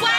湾》。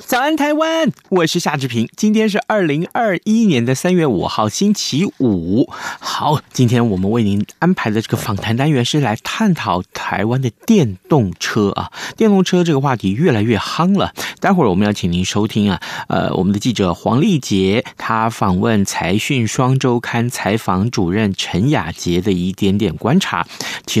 早安，台湾！我是夏志平。今天是二零二一年的三月五号，星期五。好，今天我们为您安排的这个访谈单元是来探讨台湾的电动车啊。电动车这个话题越来越夯了。待会儿我们要请您收听啊，呃，我们的记者黄丽杰他访问财讯双周刊采访主任陈雅洁的一点点观察，其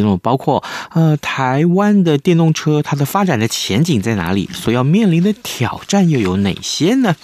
中包括呃，台湾的电动车它的发展的前景在哪里，所要面临的挑战。又有哪些呢？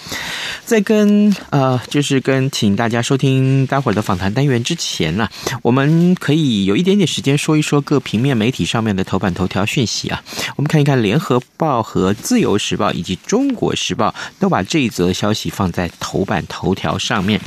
在跟呃，就是跟请大家收听待会儿的访谈单元之前呢，我们可以有一点点时间说一说各平面媒体上面的头版头条讯息啊。我们看一看《联合报》和《自由时报》以及《中国时报》都把这一则消息放在头版头条上面，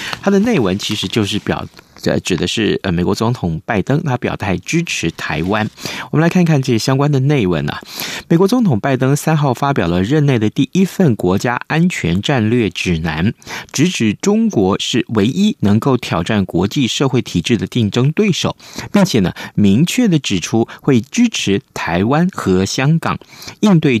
它的内文其实就是表。这指的是呃，美国总统拜登，他表态支持台湾。我们来看看这相关的内文啊。美国总统拜登三号发表了任内的第一份国家安全战略指南，直指中国是唯一能够挑战国际社会体制的竞争对手，并且呢，明确的指出会支持台湾和香港应对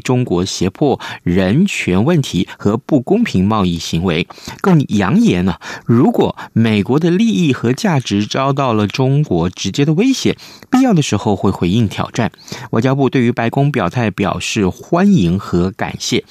中国胁迫人权问题和不公平贸易行为。更扬言呢，如果美国的利益和价价值遭到了中国直接的威胁，必要的时候会回应挑战。外交部对于白宫表态表示欢迎和感谢。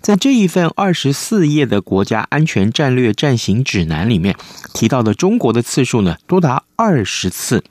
在这一份二十四页的国家安全战略战行指南里面，提到的中国的次数呢，多达二十次。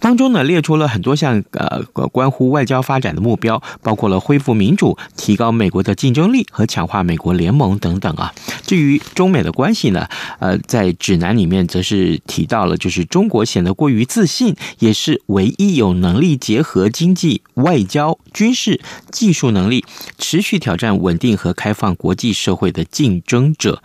当中呢，列出了很多项呃关乎外交发展的目标，包括了恢复民主、提高美国的竞争力和强化美国联盟等等啊。至于中美的关系呢，呃，在指南里面则是提到了，就是中国显得过于自信，也是唯一有能力结合经济、外交、军事、技术能力，持续挑战稳定和开放国际社会的竞争者。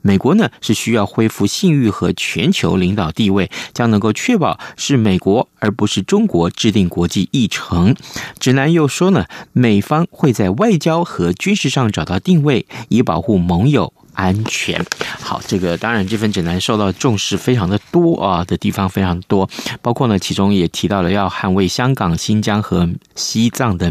美国呢是需要恢复信誉和全球领导地位，将能够确保是美国。而不是中国制定国际议程。指南又说呢，美方会在外交和军事上找到定位，以保护盟友安全。好，这个当然这份指南受到重视非常的多啊的地方非常多，包括呢其中也提到了要捍卫香港、新疆和西藏的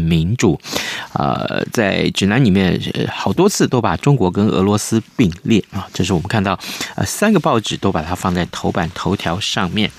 民主。呃，在指南里面好多次都把中国跟俄罗斯并列啊，这是我们看到呃三个报纸都把它放在头版头条上面。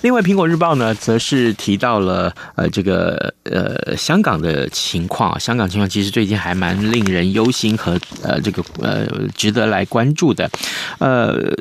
另外，《苹果日报》呢，则是提到了呃这个呃香港的情况。香港情况其实最近还蛮令人忧心和呃这个呃值得来关注的。呃，《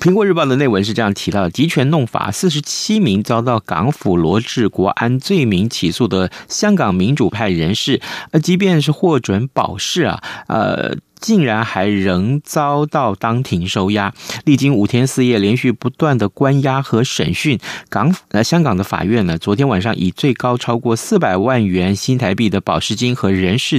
苹果日报》的内文是这样提到：集权弄法，四十七名遭到港府罗治国安罪名起诉的香港民主派人士，呃，即便是获准保释啊，呃。竟然还仍遭到当庭收押，历经五天四夜连续不断的关押和审讯，港呃香港的法院呢，昨天晚上以最高超过四百万元新台币的保释金和人事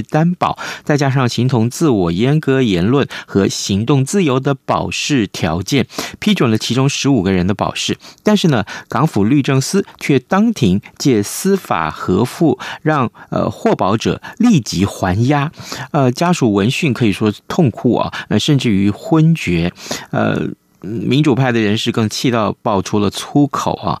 担保，再加上形同自我阉割言论和行动自由的保释条件，批准了其中十五个人的保释。但是呢，港府律政司却当庭借司法合复，让呃获保者立即还押，呃家属闻讯可以说。痛哭啊，呃，甚至于昏厥，呃，民主派的人士更气到爆出了粗口啊，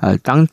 呃，当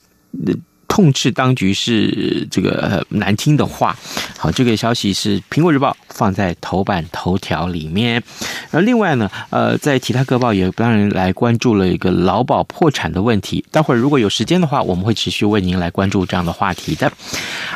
痛斥当局是这个难听的话。好，这个消息是《苹果日报》放在头版头条里面。而另外呢，呃，在其他各报也当然来关注了一个劳保破产的问题。待会儿如果有时间的话，我们会持续为您来关注这样的话题的。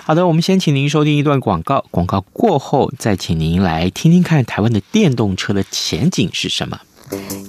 好的，我们先请您收听一段广告，广告过后再请您来听听看台湾的电动车的前景是什么。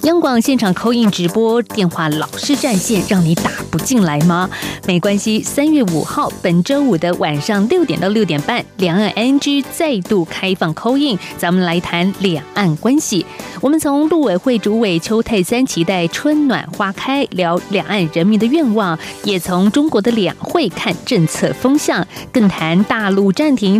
央广现场 call in 直播电话老是占线，让你打不进来吗？没关系，三月五号本周五的晚上六点到六点半，两岸 NG 再度开放 call in，咱们来谈两岸关系。我们从陆委会主委邱泰三期待春暖花开，聊两岸人民的愿望；也从中国的两会看政策风向，更谈大陆暂停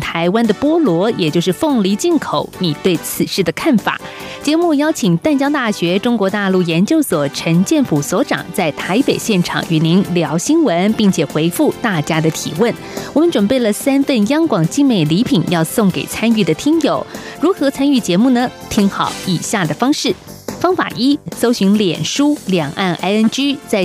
台湾的菠萝，也就是凤梨进口，你对此事的看法。节目邀请淡江大大学中国大陆研究所陈建甫所长在台北现场与您聊新闻，并且回复大家的提问。我们准备了三份央广精美礼品要送给参与的听友。如何参与节目呢？听好以下的方式：方法一，搜寻脸书两岸 ING，在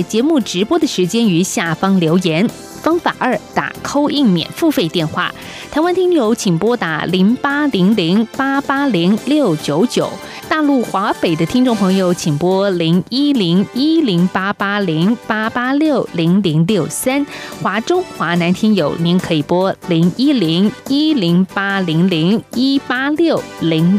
节目直播的时间于下方留言。方法二，打 call in 免付费电话，台湾听友请拨打零八零零八八零六九九，大陆华北的听众朋友请拨零一零一零八八零八八六零零六三，华中华南听友您可以拨零一零一零八零零一八六零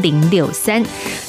零六三。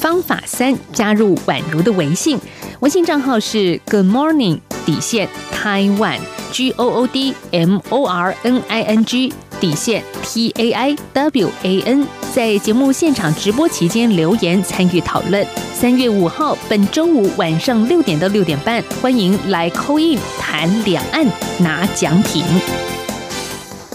方法三，加入宛如的微信，微信账号是 Good Morning 底线 Taiwan。G O O D M O R N I N G 底线 T A I W A N，在节目现场直播期间留言参与讨论。三月五号，本周五晚上六点到六点半，欢迎来 call in 谈两岸拿奖品。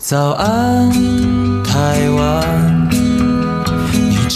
早安，台湾，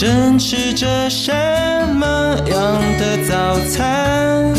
正吃着什么样的早餐？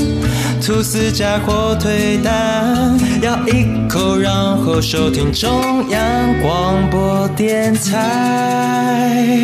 吐司加火腿蛋，咬一口，然后收听中央广播电台。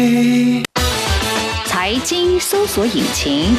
财经搜索引擎。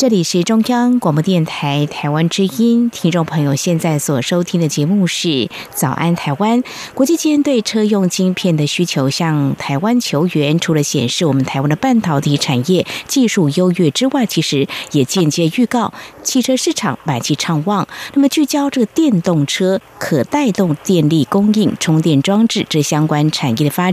这里是中央广播电台台湾之音，听众朋友现在所收听的节目是《早安台湾》。国际间对车用晶片的需求向台湾求援，除了显示我们台湾的半导体产业技术优越之外，其实也间接预告汽车市场买气畅旺。那么聚焦这个电动车可带动电力供应、充电装置这相关产业的发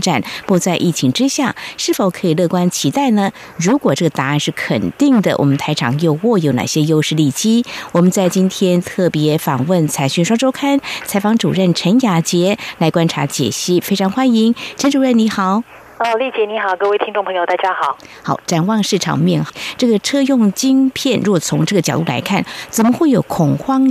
展，不在疫情之下，是否可以乐观期待呢？如果这个答案是肯定的，我们台厂。又握有哪些优势利基？我们在今天特别访问《财讯双周刊》采访主任陈雅杰来观察解析，非常欢迎陈主任，你好。哦，丽姐你好，各位听众朋友大家好。好，展望市场面，这个车用晶片，如果从这个角度来看，怎么会有恐慌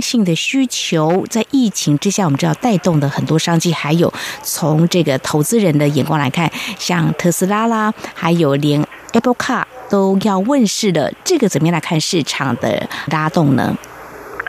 性的需求？在疫情之下，我们知道带动的很多商机，还有从这个投资人的眼光来看，像特斯拉啦，还有连 Apple Car。都要问世了，这个怎么样来看市场的拉动呢？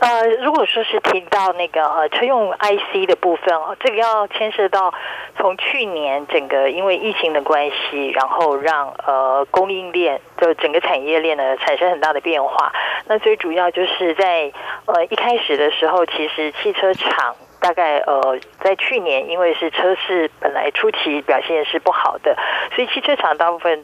呃，如果说是提到那个呃车用 IC 的部分哦，这个要牵涉到从去年整个因为疫情的关系，然后让呃供应链就整个产业链呢产生很大的变化。那最主要就是在呃一开始的时候，其实汽车厂。大概呃，在去年，因为是车市本来初期表现是不好的，所以汽车厂大部分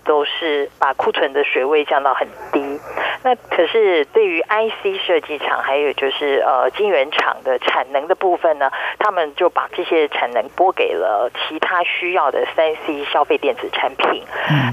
都是把库存的水位降到很低。那可是对于 IC 设计厂，还有就是呃晶圆厂的产能的部分呢，他们就把这些产能拨给了其他需要的三 C 消费电子产品。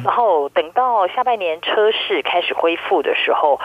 然后等到下半年车市开始恢复的时候。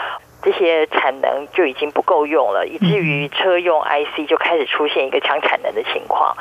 这些产能就已经不够用了，以至于车用 IC 就开始出现一个抢产能的情况。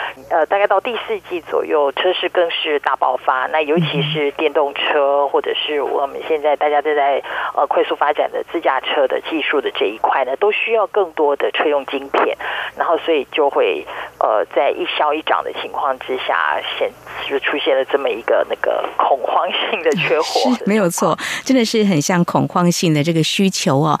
呃，大概到第四季左右，车市更是大爆发。那尤其是电动车，或者是我们现在大家都在呃快速发展的自驾车的技术的这一块呢，都需要更多的车用晶片。然后，所以就会呃在一消一涨的情况之下，现就出现了这么一个那个恐慌性的缺货。没有错，真的是很像恐慌性的这个需求。哦，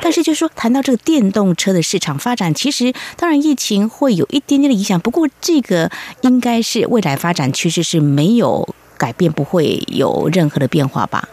但是就是说，谈到这个电动车的市场发展，其实当然疫情会有一点点的影响，不过这个应该是未来发展趋势是没有改变，不会有任何的变化吧？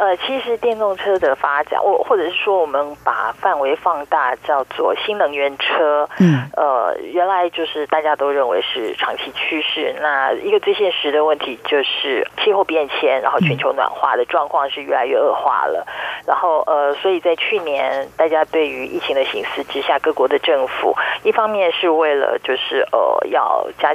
对，呃，其实电动车的发展，或或者是说，我们把范围放大，叫做新能源车。嗯，呃，原来就是大家都认为是长期趋势。那一个最现实的问题就是气候变迁，然后全球暖化的状况是越来越恶化了。然后呃，所以在去年，大家对于疫情的形势之下，各国的政府一方面是为了就是呃要加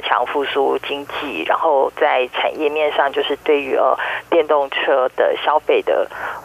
强复苏经济，然后在产业面上就是对于呃电动车的消费的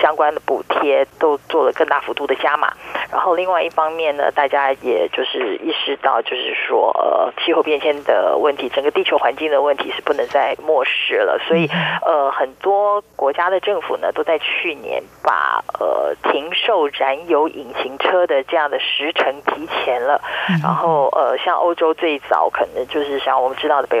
相关的补贴都做了更大幅度的加码。然后另外一方面呢，大家也就是意识到，就是说呃气候变迁的问题，整个地球环境的问题是不能再漠视了。所以呃很多国家的政府呢都在去年把呃，停售燃油引擎车的这样的时程提前了，然后呃，像欧洲最早可能就是像我们知道的北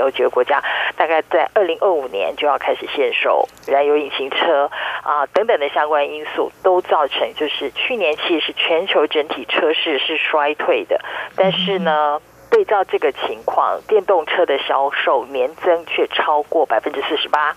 欧几个国家，大概在二零二五年就要开始限售燃油引擎车啊等等的相关因素，都造成就是去年其实全球整体车市是衰退的，但是呢。对照这个情况，电动车的销售年增却超过百分之四十八，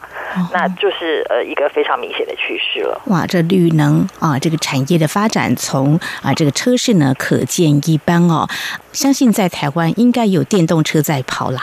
那就是呃一个非常明显的趋势了。哇，这绿能啊，这个产业的发展从啊这个车市呢可见一斑哦。相信在台湾应该有电动车在跑了。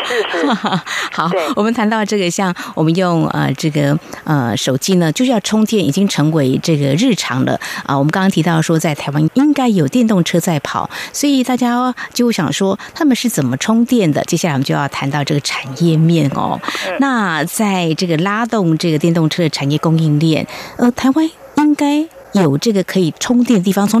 是是。好，我们谈到这个，像我们用呃这个呃手机呢，就是要充电，已经成为这个日常了啊。我们刚刚提到说，在台湾应该有电动车在跑，所以大家就想说。他们是怎么充电的？接下来我们就要谈到这个产业面哦。那在这个拉动这个电动车的产业供应链，呃，台湾应该有这个可以充电的地方。从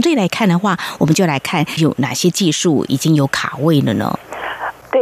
这里来看的话，我们就来看有哪些技术已经有卡位了呢？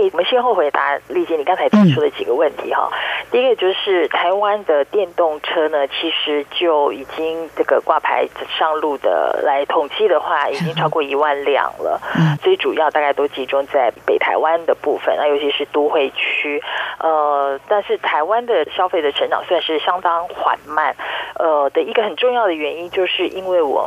对，我们先后回答丽姐你刚才提出的几个问题哈。第一个就是台湾的电动车呢，其实就已经这个挂牌上路的来统计的话，已经超过一万辆了。最主要大概都集中在北台湾的部分，那尤其是都会区。呃，但是台湾的消费的成长算是相当缓慢。呃，的一个很重要的原因，就是因为我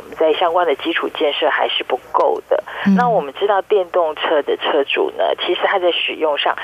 们在相关的基础建设还是不够的。那我们知道电动车的车主呢，其实他在使用上，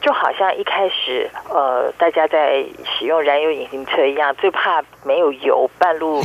就好像一开始呃，大家在使用燃油引擎车一样，最怕没有油，半路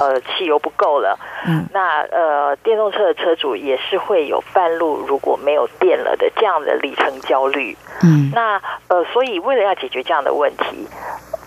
呃汽油不够了。嗯，那呃，电动车的车主也是会有半路如果没有电了的这样的里程焦虑。嗯，那呃，所以为了要解决这样的问题。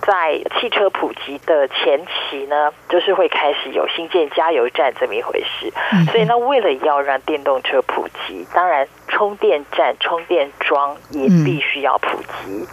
在汽车普及的前期呢，就是会开始有新建加油站这么一回事。所以呢，为了要让电动车普及，当然充电站、充电桩也必须要普及。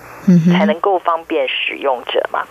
才能够方便使用者嘛。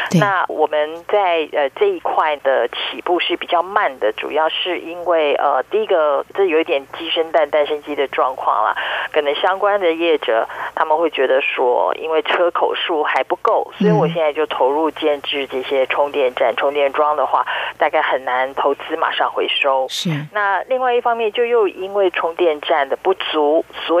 那我们在呃这一块的起步是比较慢的，主要是因为呃第一个这有一点鸡生蛋蛋生鸡的状况啦。可能相关的业者他们会觉得说，因为车口数还不够，所以我现在就投入建制这些充电站、充电桩的话，大概很难投资马上回收。是。那另外一方面，就又因为充电站的不足，所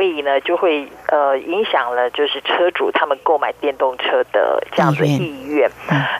以呢就会呃影响了就是车主他们购买电动车的这样的意愿，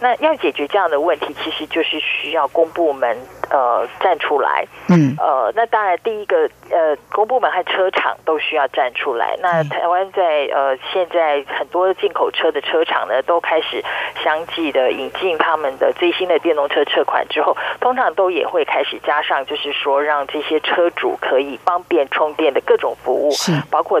那要解决这样的问题，其实就是需要公部门呃站出来，嗯，呃，那当然第一个呃公部门和车厂都需要站出来。那台湾在呃现在很多进口车的车厂呢，都开始相继的引进他们的最新的电动车车款之后，通常都也会开始加上，就是说让这些车主可以方便充电的各种服务，是。包括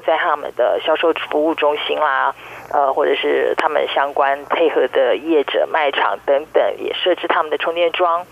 在他们的销售服务中心啦。呃，或者是他们相关配合的业者、卖场等等，也设置他们的充电桩，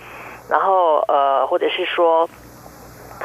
然后呃，或者是说，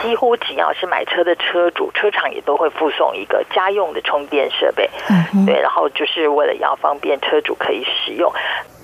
几乎只要是买车的车主，车厂也都会附送一个家用的充电设备，嗯，对，然后就是为了要方便车主可以使用。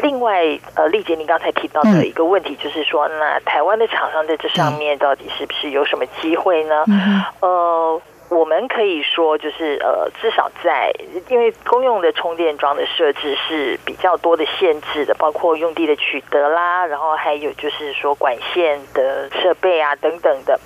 另外，呃，丽姐，您刚才提到的一个问题就是说，那台湾的厂商在这上面到底是不是有什么机会呢？嗯、呃。我们可以说，就是呃，至少在因为公用的充电桩的设置是比较多的限制的，包括用地的取得啦，然后还有就是说管线的设备啊等等的。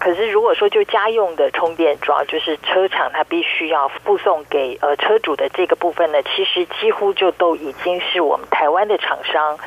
可是如果说就家用的充电桩，就是车厂它必须要附送给呃车主的这个部分呢，其实几乎就都已经是我们台湾的厂商。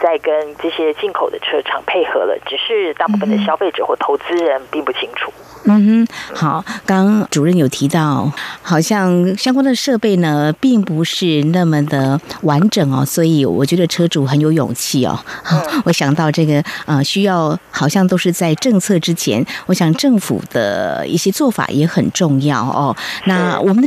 在跟这些进口的车厂配合了，只是大部分的消费者或投资人并不清楚。嗯哼，好，刚刚主任有提到，好像相关的设备呢，并不是那么的完整哦，所以我觉得车主很有勇气哦。好，我想到这个呃，需要好像都是在政策之前，我想政府的一些做法也很重要哦。那我们的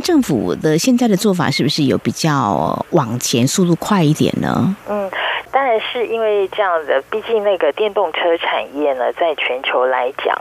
政府的现在的做法是不是有比较往前速度快一点呢？嗯。当然是因为这样的，毕竟那个电动车产业呢，在全球来讲，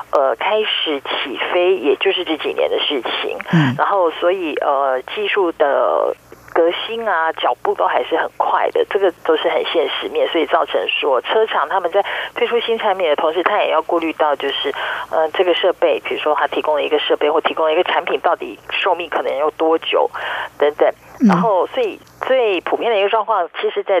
呃，开始起飞，也就是这几年的事情。嗯，然后所以呃，技术的革新啊，脚步都还是很快的，这个都是很现实面，所以造成说车厂他们在推出新产品的同时，他也要顾虑到就是，呃，这个设备，比如说他提供了一个设备或提供了一个产品，到底寿命可能要多久等等。然后，所以最普遍的一个状况，其实，在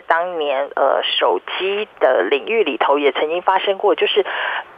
当年呃手机的领域里头，也曾经发生过，就是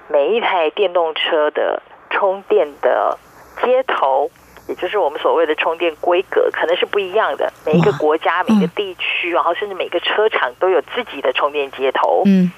每一台电动车的充电的接头，也就是我们所谓的充电规格，可能是不一样的。每一个国家、每个地区，然后甚至每个车厂都有自己的充电接头。嗯。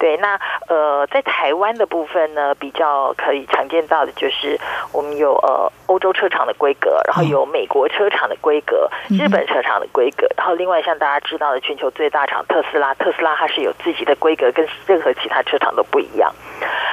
对，那呃，在台湾的部分呢，比较可以常见到的就是我们有呃欧洲车厂的规格，然后有美国车厂的规格，日本车厂的规格，然后另外像大家知道的全球最大厂特斯拉，特斯拉它是有自己的规格，跟任何其他车厂都不一样。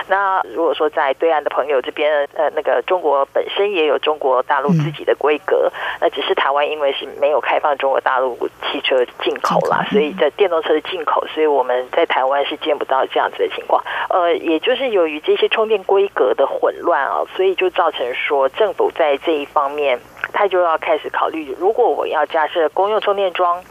那如果说在对岸的朋友这边，呃，那个中国本身也有中国大陆自己的规格，那只是台湾因为是没有开放中国大陆汽车进口啦，所以在电动车的进口，所以我们在台湾是见不到。这样子的情况，呃，也就是由于这些充电规格的混乱啊，所以就造成说政府在这一方面，他就要开始考虑，如果我要架设公用充电桩，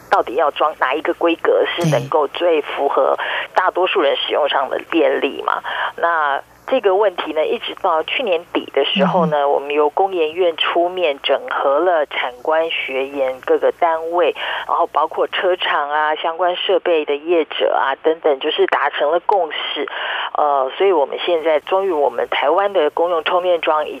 到底要装哪一个规格是能够最符合大多数人使用上的便利嘛？那。这个问题呢，一直到去年底的时候呢，我们由工研院出面整合了产官学研各个单位，然后包括车厂啊、相关设备的业者啊等等，就是达成了共识。呃，所以我们现在终于，我们台湾的公用充电桩已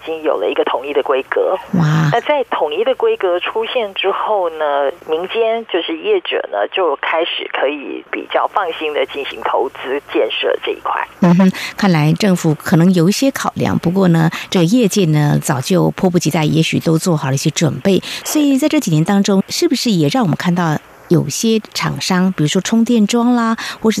经有了一个统一的规格。哇！那在统一的规格出现之后呢，民间就是业者呢，就开始可以比较放心的进行投资建设这一块。嗯哼，看来政府。可能有一些考量，不过呢，这个业界呢早就迫不及待，也许都做好了一些准备。所以在这几年当中，是不是也让我们看到有些厂商，比如说充电桩啦，或是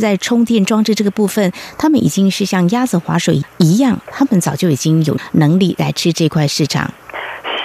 在充电装置这个部分，他们已经是像鸭子划水一样，他们早就已经有能力来吃这块市场。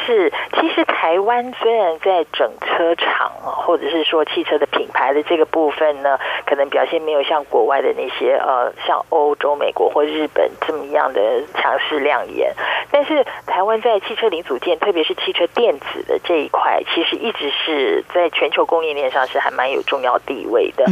是，其实台湾虽然在整车厂或者是说汽车的品牌的这个部分呢，可能表现没有像国外的那些呃，像欧洲、美国或日本这么样的强势亮眼，但是台湾在汽车零组件，特别是汽车电子的这一块，其实一直是在全球供应链上是还蛮有重要地位的。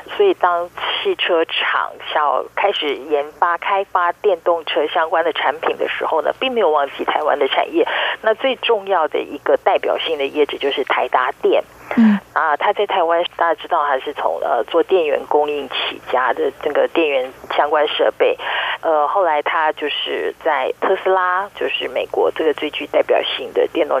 所以当汽车厂要开始研发、开发电动车相关的产品的时候呢，并没有忘记台湾的产业。那最重重要的一个代表性的业者就是台达电，嗯啊，他在台湾大家知道他是从呃做电源供应起家的这个电源相关设备，呃，后来他就是在特斯拉，就是美国这个最具代表性的电动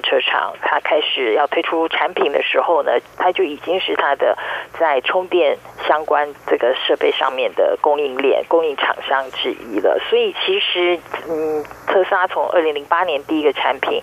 车厂，他开始要推出产品的时候呢，他就已经是他的在充电相关这个设备上面的供应链供应厂商之一了。所以其实嗯，特斯拉从二零零八年第一个产品。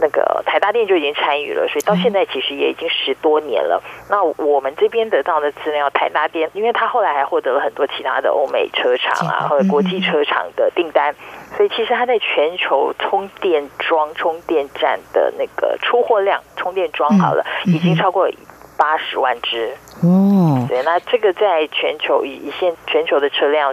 那个台大店就已经参与了，所以到现在其实也已经十多年了。那我们这边得到的资料，台大店，因为他后来还获得了很多其他的欧美车厂啊，或者国际车厂的订单，所以其实它在全球充电桩、充电站的那个出货量，充电桩好了，已经超过八十万只。哦，对，那这个在全球以以现全球的车辆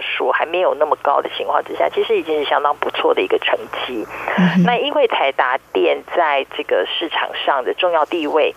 数还没有那么高的情况之下，其实已经是相当不错的一个成绩。嗯、那因为台达电在这个市场上的重要地位，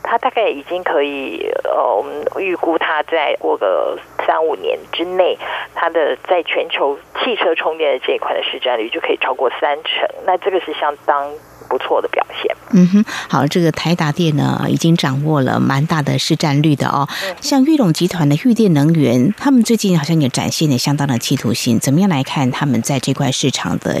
它大概已经可以呃，我们预估它在过个三五年之内，它的在全球汽车充电的这一块的市占率就可以超过三成。那这个是相当。不错的表现。嗯哼，好，这个台达电呢，已经掌握了蛮大的市占率的哦。像玉龙集团的裕电能源，他们最近好像也展现了相当的企图心。怎么样来看他们在这块市场的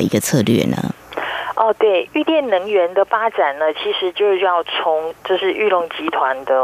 一个策略呢？哦，对，玉电能源的发展呢，其实就是要从就是玉龙集团的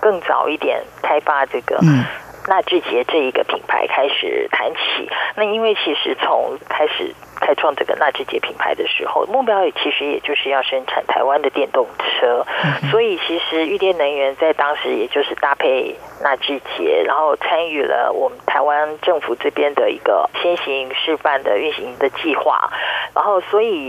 更早一点开发这个。嗯纳智捷这一个品牌开始谈起。那因为其实从开始。开创这个纳智捷品牌的时候，目标也其实也就是要生产台湾的电动车，所以其实玉电能源在当时也就是搭配纳智捷，然后参与了我们台湾政府这边的一个先行示范的运行的计划，然后所以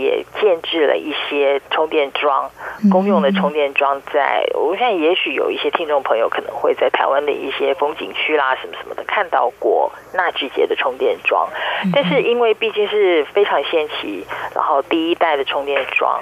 也建置了一些充电桩，公用的充电桩在。我现在也许有一些听众朋友可能会在台湾的一些风景区啦什么什么的看到过纳智捷的充电桩，但是因为毕竟是非非常先期，然后第一代的充电桩，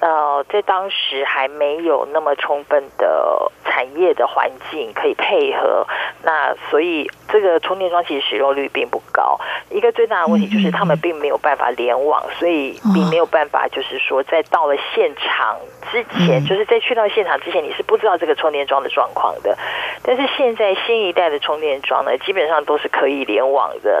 呃，在当时还没有那么充分的产业的环境可以配合，那所以这个充电桩其实使用率并不高。一个最大的问题就是他们并没有办法联网，所以并没有办法，就是说在到了现场之前，就是在去到现场之前，你是不知道这个充电桩的状况的。但是现在新一代的充电桩呢，基本上都是可以联网的，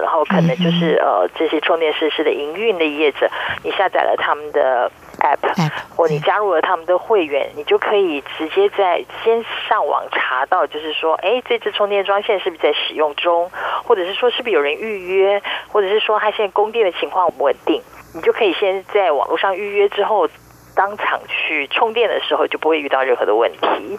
然后可能就是呃这些充电设施的营运。运的业者，你下载了他们的 app，或你加入了他们的会员，你就可以直接在先上网查到，就是说，哎，这支充电桩现在是不是在使用中，或者是说是不是有人预约，或者是说它现在供电的情况稳定，你就可以先在网络上预约之后。当场去充电的时候就不会遇到任何的问题。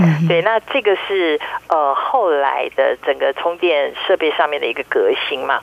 嗯，对，那这个是呃后来的整个充电设备上面的一个革新嘛。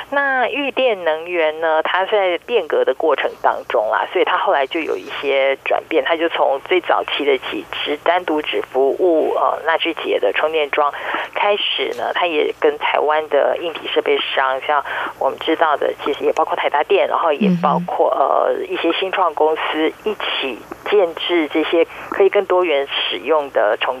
那玉电能源呢，它在变革的过程当中啦，所以它后来就有一些转变。它就从最早期的几支单独只服务呃纳智捷的充电桩开始呢，它也跟台湾的硬体设备商，像我们知道的，其实也包括台达电，然后也包括呃一些新创公司一起。起建制这些可以更多元使用的充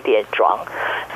电桩，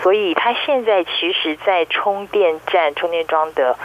所以它现在其实，在充电站充电桩的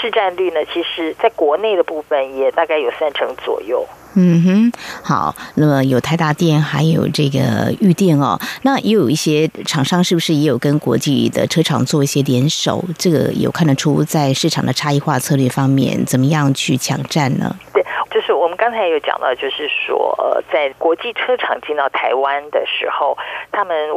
市占率呢，其实在国内的部分也大概有三成左右。嗯哼，好，那么有台达电，还有这个玉电哦，那也有一些厂商是不是也有跟国际的车厂做一些联手？这个有看得出在市场的差异化策略方面，怎么样去抢占呢？对。就是我们刚才有讲到，就是说，呃，在国际车厂进到台湾的时候，他们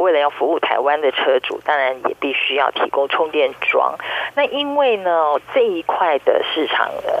为了要服务台湾的车主，当然也必须要提供充电桩。那因为呢，这一块的市场呢，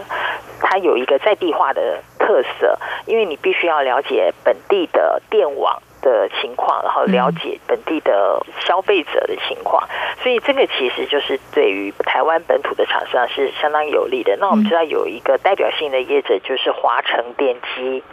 它有一个在地化的特色，因为你必须要了解本地的电网。的情况，然后了解本地的消费者的情况，所以这个其实就是对于台湾本土的厂商是相当有利的。那我们知道有一个代表性的业者就是华城电机，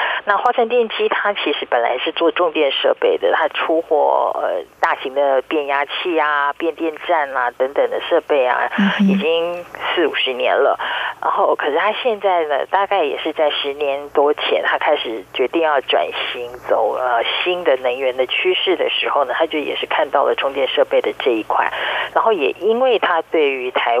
那华城电机它其实本来是做重电设备的，它出货呃大型的变压器啊、变电站啊等等的设备啊，已经四五十年了。然后可是它现在呢，大概也是在十年多前，它开始决定要转型走呃新。的能源的趋势的时候呢，他就也是看到了充电设备的这一块，然后也因为他对于台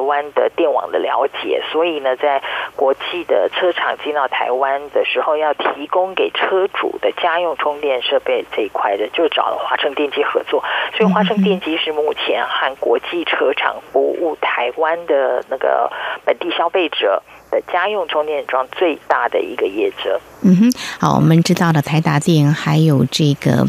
湾的电网的了解，所以呢，在国际的车厂进到台湾的时候，要提供给车主的家用充电设备这一块的，就找了华城电机合作，所以华城电机是目前和国际车厂服务台湾的那个本地消费者的家用充电桩最大的一个业者。嗯哼，好，我们知道了台达电，还有这个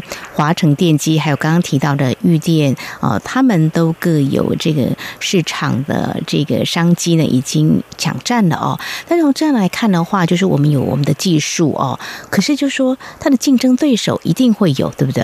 华城电机，还有刚刚提到的玉电，呃，他们都各有这个市场的这个商机呢，已经抢占了哦。但是从这样来看的话，就是我们有我们的技术哦，可是就说它的竞争对手一定会有，对不对？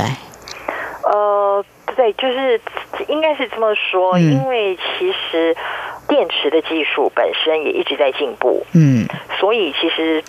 呃，对，就是应该是这么说，嗯，因为其实。电池的技术本身也一直在进步，嗯，所以其实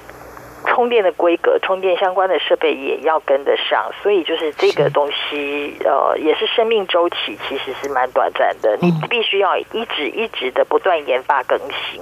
充电的规格、充电相关的设备也要跟得上，所以就是这个东西，呃，也是生命周期其实是蛮短暂的，你必须要一直一直的不断研发更新。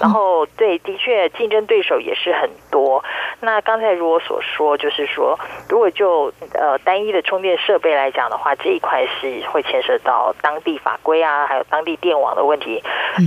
然后，对，的确，竞争对手也是很多。那刚才如我所说，就是说，如果就呃单一的充电设备来讲的话，这一块是会牵涉到当地法规啊，还有当地电网的问题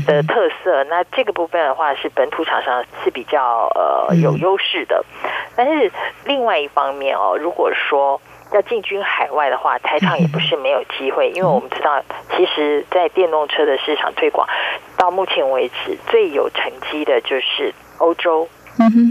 的特色。那这个部分的话，是本土厂商是比较呃有优势的。但是另外一方面哦，如果说要进军海外的话，台厂也不是没有机会，因为我们知道，其实，在电动车的市场推广到目前为止最有成绩的就是欧洲、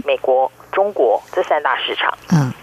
美国、中国这三大市场。嗯，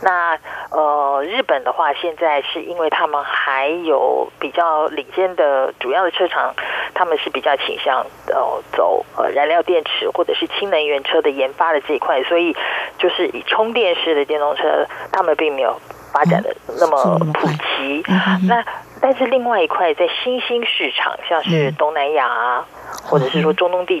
那呃，日本的话，现在是因为他们还有比较领先的主要的车厂，他们是比较倾向呃走呃燃料电池或者是氢能源车的研发的这一块，所以就是以充电式的电动车，他们并没有发展的那么普及。那但是另外一块在新兴市场，像是东南亚啊，或者是说中东地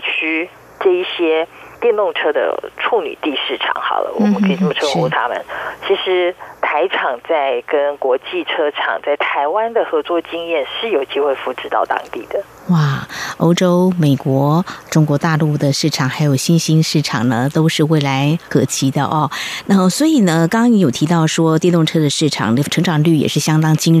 区这一些。电动车的处女地市场，好了，我们可以这么称呼他们。其实台厂在跟国际车厂在台湾的合作经验是有机会复制到当地的。哇，欧洲、美国、中国大陆的市场，还有新兴市场呢，都是未来可期的哦。然后，所以呢，刚刚有提到说，电动车的市场的成长率也是相当惊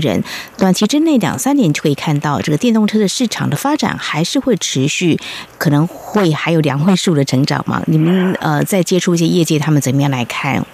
人。短期之内两三年就可以看到，这个电动车的市场的发展还是会持续，可能会还有两位数的成长嘛？你们呃，在接触一些业界，他们怎么样来看？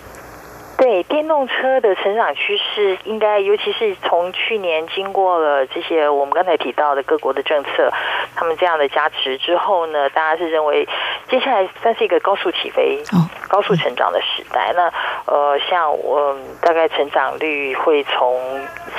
对电动车的成长趋势，应该尤其是从去年经过了这些我们刚才提到的各国的政策，他们这样的加持之后呢，大家是认为接下来算是一个高速起飞、高速成长的时代。那呃，像我大概成长率会从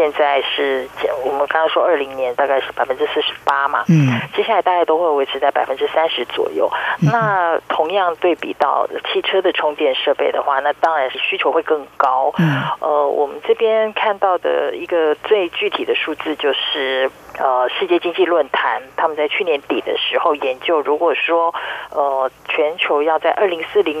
现在是我们刚刚说二零年大概是百分之四十八嘛，嗯，接下来大概都会维持在百分之三十左右。那同样对比到汽车的充电设备的话，那当然是需求会更高。嗯，呃，我们这边看到的一个最具体的数字就是，呃，世界经济论坛他们在去年底的时候研究，如果说呃全球要在二零四零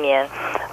年，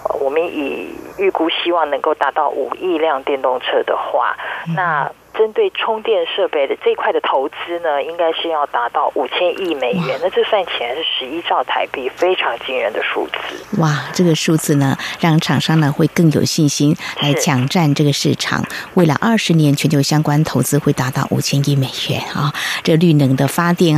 呃，我们以预估希望能够达到五亿辆电动车的话，那。针对充电设备的这一块的投资呢，应该是要达到五千亿美元。那这算起来是十一兆台币，非常惊人的数字。哇，这个数字呢，让厂商呢会更有信心来抢占这个市场。未来二十年，全球相关投资会达到五千亿美元啊！这绿能的发电，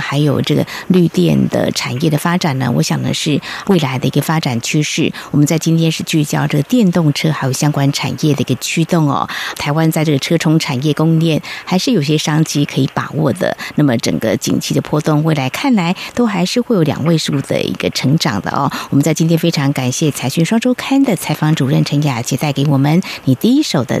还有这个绿电的产业的发展呢，我想呢是未来的一个发展趋势。我们在今天是聚焦这个电动车还有相关产业的一个驱动哦。台湾在这个车充产业供应链。还是有些商机可以把握的。那么整个景气的波动，未来看来都还是会有两位数的一个成长的哦。我们在今天非常感谢财讯双周刊的采访主任陈雅洁带给我们你第一手的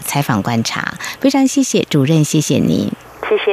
采访观察，非常谢谢主任，谢谢你，谢谢。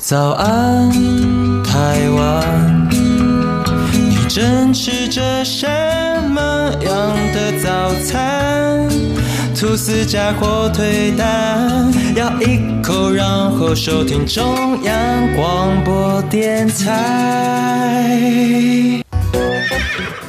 早安，台湾，你正吃着什么样的早餐？吐司加火腿蛋，咬一口，然后收听中央广播电台。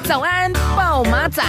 早安，豹马仔。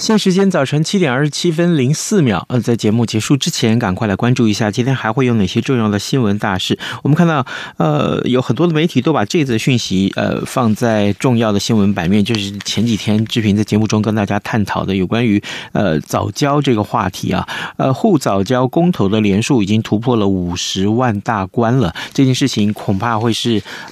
现时间早晨七点二十七分零四秒。呃，在节目结束之前，赶快来关注一下今天还会有哪些重要的新闻大事。我们看到，呃，有很多的媒体都把这则讯息呃放在重要的新闻版面，就是前几天志平在节目中跟大家探讨的有关于呃藻礁这个话题啊。呃，护藻礁公投的连数已经突破了五十万大关了。这件事情恐怕会是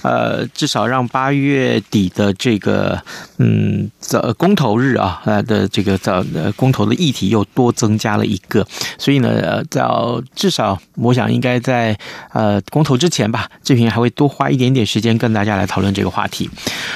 呃至少让八月底的这个嗯早公投日啊呃的这个。呃，公投的议题又多增加了一个，所以呢，呃，到至少我想应该在呃公投之前吧，志平还会多花一点点时间跟大家来讨论这个话题。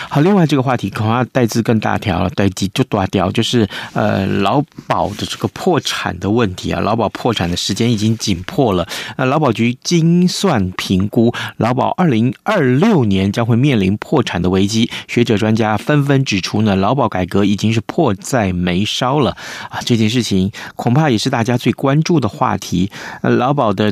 好，另外这个话题恐怕带字更大条了，带字就大条，就是呃劳保的这个破产的问题啊，劳保破产的时间已经紧迫了。呃，劳保局精算评估，劳保二零二六年将会面临破产的危机，学者专家纷纷指出呢，劳保改革已经是迫在眉烧了啊！这件事情恐怕也是大家最关注的话题。呃，劳保的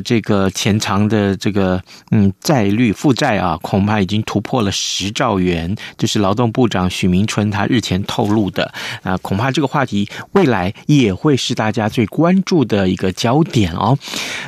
这个潜藏的这个嗯债率负债啊，恐怕已经突破了十兆元。就是劳动部长许明春他日前透露的啊，恐怕这个话题未来也会是大家最关注的一个焦点哦。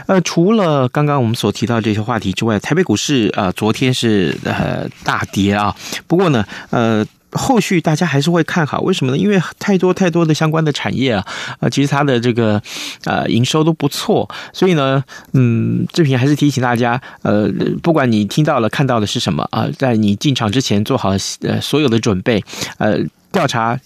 呃，除了刚刚我们所提到这些话题之外，台北股市啊，昨天是呃大跌啊。不过呢，呃。后续大家还是会看好，为什么呢？因为太多太多的相关的产业啊，呃，其实它的这个呃营收都不错，所以呢，嗯，志平还是提醒大家，呃，不管你听到了看到的是什么啊，在你进场之前做好呃所有的准备，呃。调查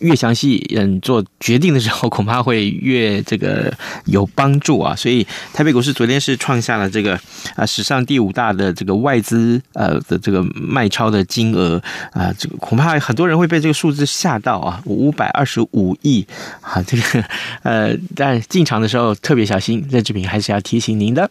越详细，嗯，做决定的时候恐怕会越这个有帮助啊。所以台北股市昨天是创下了这个啊史上第五大的这个外资呃的这个卖超的金额啊，这个恐怕很多人会被这个数字吓到啊，五百二十五亿啊，这个呃，但进场的时候特别小心，任志平还是要提醒您的。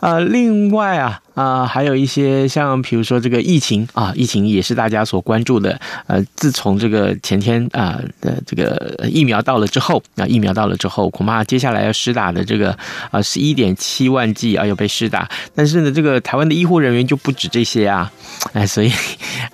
呃，另外啊。啊、还有一些像，比如说这个疫情啊，疫情也是大家所关注的。呃，自从这个前天啊的、这个疫苗到了之后，啊，疫苗到了之后，恐怕接下来要施打的这个啊十一点七万剂啊要被施打。但是呢，这个台湾的医护人员就不止这些啊，哎，所以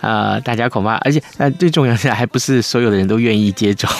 啊、大家恐怕，而且呃，最重要的是还不是所有的人都愿意接种。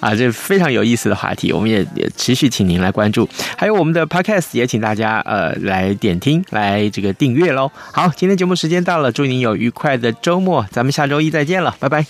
啊，这非常有意思的话题，我们也也持续请您来关注。还有我们的 Podcast 也请大家呃来点听，来这个订阅喽。好，今天节目时间到了，祝您有愉快的周末，咱们下周一再见了，拜拜。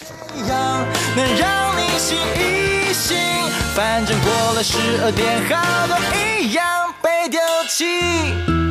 能让你醒一醒，反正过了十二点，好多一样被丢弃。